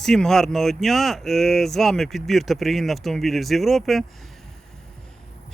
Всім гарного дня! Е, З вами підбір та пригін автомобілів з Європи.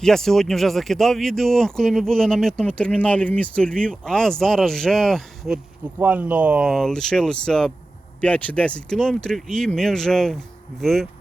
Я сьогодні вже закидав відео, коли ми були на митному терміналі в місто Львів, а зараз вже от буквально лишилося 5 чи 10 кілометрів і ми вже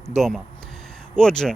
вдома. Отже,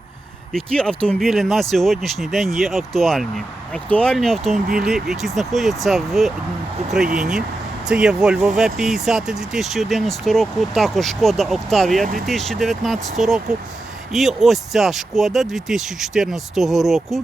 які автомобілі на сьогоднішній день є актуальні? Актуальні автомобілі, які знаходяться в Україні. Це є Volvo V50 2011 року, також Шкода Octavia 2019 року. І ось ця шкода 2014 року.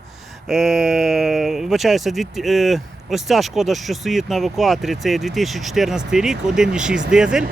Е, вибачаюся, е, ось ця шкода, що стоїть на евакуаторі, це є 2014 рік, 1,6 дизель,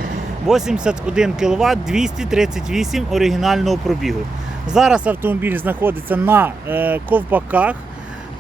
81 кВт, 238 оригінального пробігу. Зараз автомобіль знаходиться на е, ковпаках,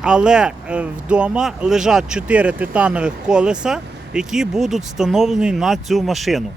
але е, вдома лежать 4 титанових колеса, які будуть встановлені на цю машину.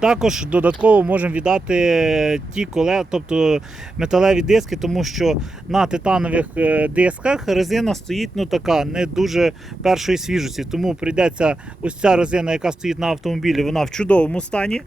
Також додатково можемо віддати ті коле, тобто металеві диски, тому що на титанових е, дисках резина стоїть ну така не дуже першої свіжості. Тому прийдеться ось ця резина, яка стоїть на автомобілі, вона в чудовому стані.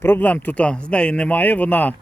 Проблем тут з нею немає, вона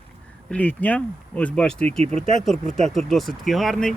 літня. Ось бачите, який протектор. Протектор досить гарний.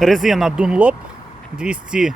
Резина Dunlop 200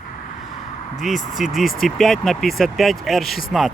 200-205 на 55 R16.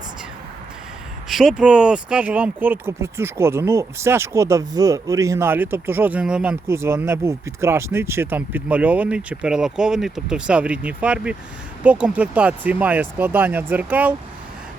Що про скажу вам коротко про цю шкоду. Ну, вся шкода в оригіналі, тобто жоден елемент кузова не був підкрашений, чи там підмальований, чи перелакований, тобто вся в рідній фарбі. По комплектації має складання дзеркал,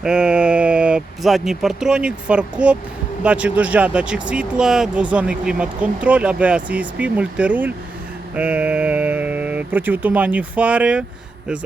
е- задній партронік, фаркоп, датчик дождя, датчик світла, двохзонний клімат-контроль, ABS ESP, мультируль, е- противотуманні фари,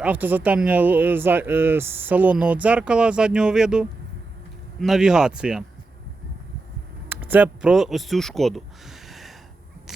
автозатемнення е, е, салонного дзеркала заднього виду навігація. Це про ось цю шкоду.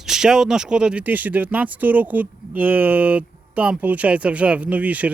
Ще одна шкода 2019 року. Е, Там, виходить, вже в новішій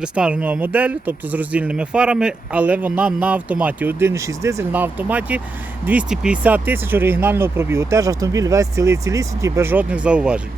рестайлінгова модель, тобто з роздільними фарами, але вона на автоматі. 1,6 дизель на автоматі 250 тисяч оригінального пробігу. Теж автомобіль весь цілий цілісінький, без жодних зауважень.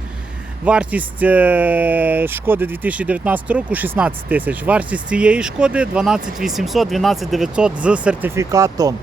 Вартість е, шкоди 2019 року 16 тисяч. Вартість цієї шкоди 12 800, 12 900 з сертифікатом.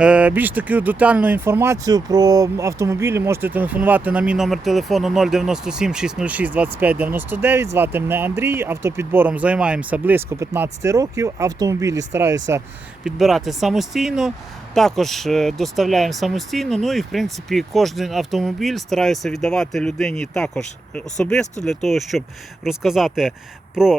Е, Більш таку детальну інформацію про автомобілі можете телефонувати на мій номер телефону 097 606 25 99. Звати мене Андрій. Автопідбором займаємося близько 15 років. Автомобілі стараюся підбирати самостійно. Також е, доставляємо самостійно. Ну і в принципі кожен автомобіль стараюся віддавати людині також особисто для того, щоб розказати про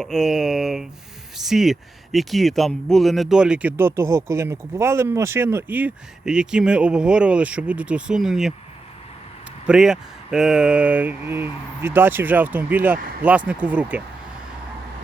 е, всі, які там були недоліки до того, коли ми купували машину, і які ми обговорювали, що будуть усунені при е, віддачі вже автомобіля власнику в руки.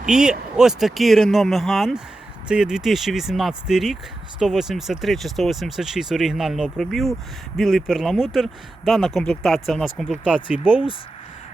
І ось такий Renault Megane. Це є 2018 рік, 183 чи 186 оригінального пробігу, білий перламутр. Дана комплектація у нас комплектації Bose.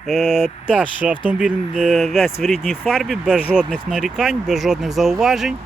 Е, теж автомобіль е, весь в рідній фарбі, без жодних нарікань, без жодних зауважень.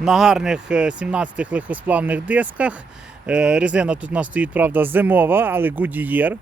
На гарних е, 17-х легкосплавних дисках. Е, резина тут у нас стоїть, правда, зимова, але Goodyear,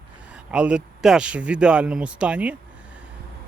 але теж в ідеальному стані.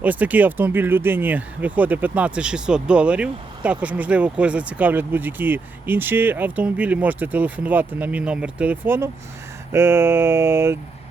Ось такий автомобіль людині виходить 15 600 доларів. Також, можливо, когось зацікавлять будь-які інші автомобілі. Можете телефонувати на мій номер телефону.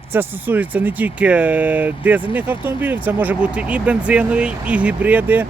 Е, Це стосується не тільки дизельних автомобілів, це може бути і бензиновий, і гібриди,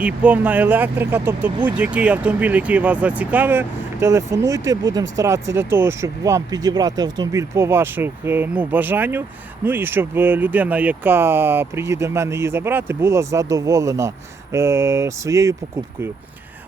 і повна електрика. Тобто будь-який автомобіль, який вас зацікавить, телефонуйте. Будемо старатися для того, щоб вам підібрати автомобіль по вашому бажанню. Ну і щоб е, людина, яка приїде в мене її забрати, була задоволена е, своєю покупкою.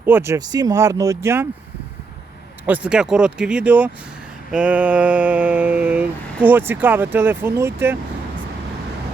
Отже, всім гарного дня. Ось таке коротке відео. Е, кого цікаве, телефонуйте.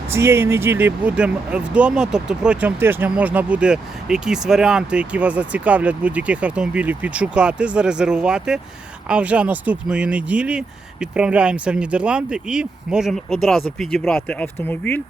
Цієї неділі будемо вдома, тобто протягом тижня можна буде якісь варіанти, які вас зацікавлять будь-яких автомобілів, підшукати, зарезервувати. А вже наступної неділі відправляємося в Нідерланди і можемо одразу підібрати автомобіль.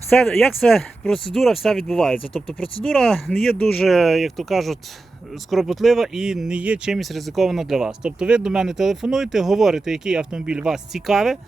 Все, як це процедура вся відбувається? Тобто процедура не є дуже, як то кажуть, скоропотлива і не є чимось ризикована для вас. Тобто ви до мене телефонуєте, говорите, який автомобіль вас цікавить.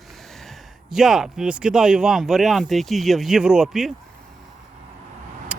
Я скидаю вам варіанти, які є в Європі.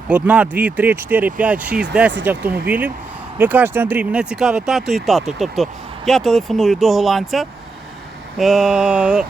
Одна, дві, три, чотири, п'ять, шість, десять автомобілів. Ви кажете, Андрій, мене цікаве тато і тато. Тобто я телефоную до голландця, е-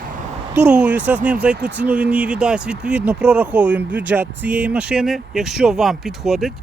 торгуюся з ним, за яку ціну він її віддасть. Відповідно, прораховуємо бюджет цієї машини. Якщо вам підходить,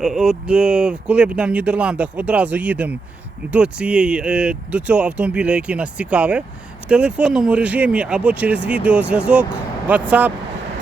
е, от, е, коли будемо в Нідерландах, одразу їдемо до, цієї, е, до цього автомобіля, який нас цікавить, в телефонному режимі або через відеозв'язок, WhatsApp,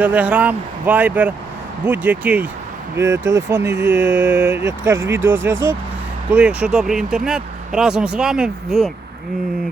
Telegram, Viber, будь-який телефонний, як кажуть, відеозв'язок, коли, якщо добрий інтернет, разом з вами в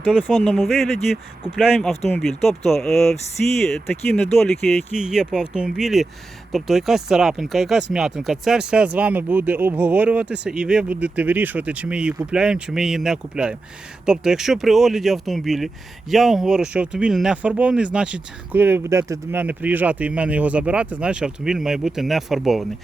телефонному вигляді купляємо автомобіль. Тобто е, всі такі недоліки, які є по автомобілі, тобто якась царапинка, якась м'ятинка, це все з вами буде обговорюватися, і ви будете вирішувати, чи ми її купляємо, чи ми її не купляємо. Тобто, якщо при огляді автомобілі я вам говорю, що автомобіль не фарбований, значить, коли ви будете до мене приїжджати і в мене його забирати, значить автомобіль має бути не фарбований.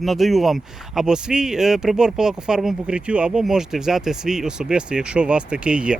Надаю вам або свій е, прибор по лакофарбовому покриттю, або можете взяти свій особистий, якщо у вас такий є.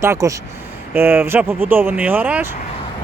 Також е, вже побудований гараж.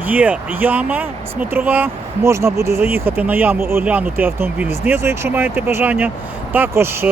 Є яма смотрова, можна буде заїхати на яму, оглянути автомобіль знизу, якщо маєте бажання. Також е,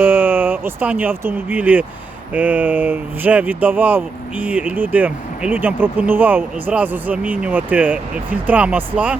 останні автомобілі е, вже віддавав і люди, людям пропонував зразу замінювати фільтра масла.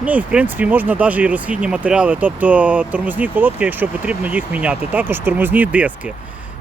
Ну і в принципі можна навіть і розхідні матеріали, тобто тормозні колодки, якщо потрібно їх міняти. Також тормозні диски.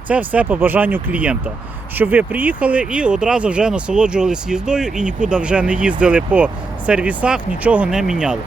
Це все по бажанню клієнта. Щоб ви приїхали і одразу вже насолоджувалися їздою і нікуди вже не їздили по сервісах, нічого не міняли.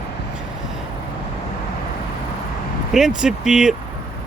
В принципі,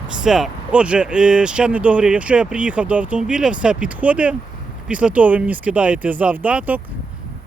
все. Отже, е, ще не договорив, якщо я приїхав до автомобіля, все підходить. Після того ви мені скидаєте завдаток.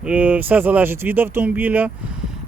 Е, Все залежить від автомобіля.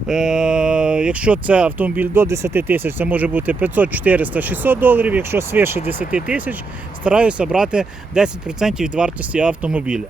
Е, Якщо це автомобіль до 10 тисяч, це може бути 500, 400, 600 доларів. Якщо свише 10 тисяч, стараюся брати 10% від вартості автомобіля.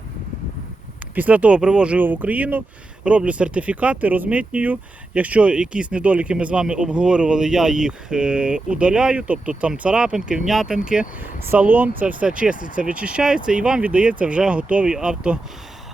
Після того привожу його в Україну, роблю сертифікати, розмитнюю. Якщо якісь недоліки ми з вами обговорювали, я їх е, удаляю, тобто там царапинки, вм'ятинки, салон, це все чиститься, вичищається і вам віддається вже готовий авто,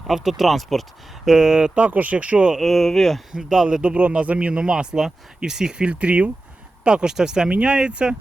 автотранспорт. Е, також, якщо е, ви дали добро на заміну масла і всіх фільтрів, також це все міняється.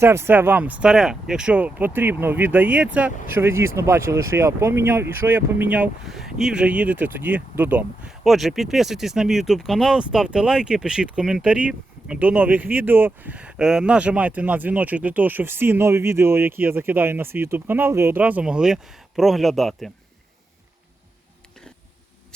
Це все вам старе, якщо потрібно, віддається, що ви дійсно бачили, що я поміняв і що я поміняв, і вже їдете тоді додому. Отже, підписуйтесь на мій YouTube канал, ставте лайки, пишіть коментарі. До нових відео. Е, Нажимайте на дзвіночок для того, щоб всі нові відео, які я закидаю на свій YouTube канал, ви одразу могли проглядати.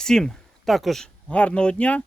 Всім також гарного дня.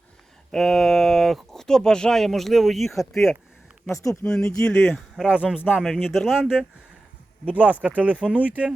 Е, Хто бажає, можливо, їхати наступної неділі разом з нами в Нідерланди, будь ласка, телефонуйте.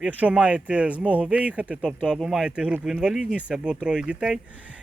Якщо маєте змогу виїхати, тобто або маєте групу інвалідність, або троє дітей,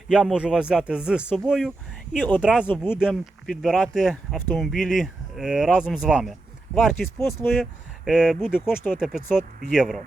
я можу вас взяти з собою і одразу будемо підбирати автомобілі е, разом з вами. Вартість послуги е, буде коштувати 500 євро.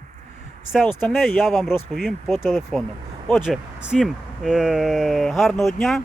Все остальне я вам розповім по телефону. Отже, всім е, гарного дня,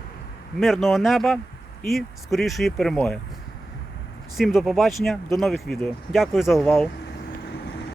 мирного неба і скорішої перемоги. Всім до побачення, до нових відео. Дякую за увагу.